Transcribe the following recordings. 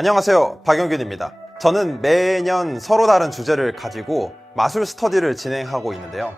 안녕하세요. 박영균입니다. 저는 매년 서로 다른 주제를 가지고 마술 스터디를 진행하고 있는데요.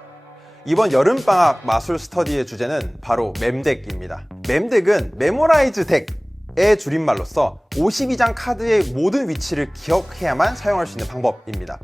이번 여름방학 마술 스터디의 주제는 바로 mem덱입니다. mem덱은 메모라이즈 덱의 줄임말로서 52장 카드의 모든 위치를 기억해야만 사용할 수 있는 방법입니다.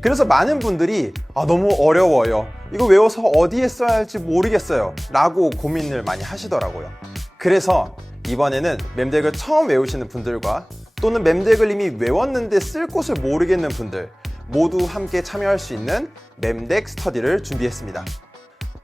그래서 많은 분들이 아, 너무 어려워요. 이거 외워서 어디에 써야 할지 모르겠어요. 라고 고민을 많이 하시더라고요. 그래서 이번에는 mem덱을 처음 외우시는 분들과 또는 mem덱을 이미 외웠는데 쓸 곳을 모르겠는 분들 모두 함께 참여할 수 있는 mem덱 스터디를 준비했습니다.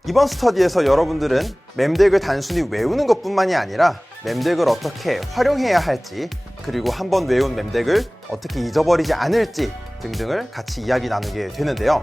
이번 스터디에서 여러분들은 mem덱을 단순히 외우는 것뿐만이 아니라 mem덱을 어떻게 활용해야 할지 그리고 한번 외운 mem덱을 어떻게 잊어버리지 않을지 등등을 같이 이야기 나누게 되는데요.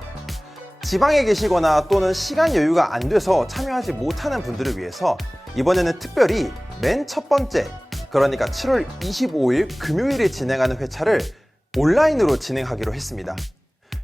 지방에 계시거나 또는 시간 여유가 안 돼서 참여하지 못하는 분들을 위해서 이번에는 특별히 맨 첫 번째 그러니까 7월 25일 금요일에 진행하는 회차를 온라인으로 진행하기로 했습니다.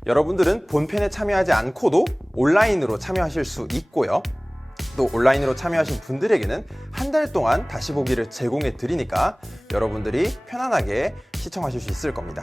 여러분들은 본편에 참여하지 않고도 온라인으로 참여하실 수 있고요. 또 온라인으로 참여하신 분들에게는 한 달 동안 다시 보기를 제공해 드리니까 여러분들이 편안하게 시청하실 수 있을 겁니다.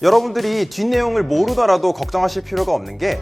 여러분들이 뒷내용을 모르더라도 걱정하실 필요가 없는 게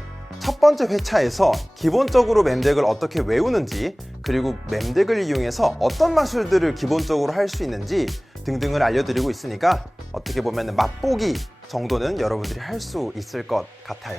첫 번째 회차에서 기본적으로 mem덱을 어떻게 외우는지 그리고 mem덱을 이용해서 어떤 마술들을 기본적으로 할 수 있는지 등등을 알려드리고 있으니까 어떻게 보면 맛보기 정도는 여러분들이 할 수 있을 것 같아요.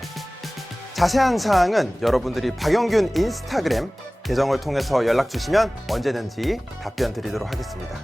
자세한 사항은 여러분들이 박영균 인스타그램 계정을 통해서 연락 주시면 언제든지 답변 드리도록 하겠습니다.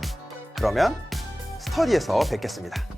그러면 스터디에서 뵙겠습니다.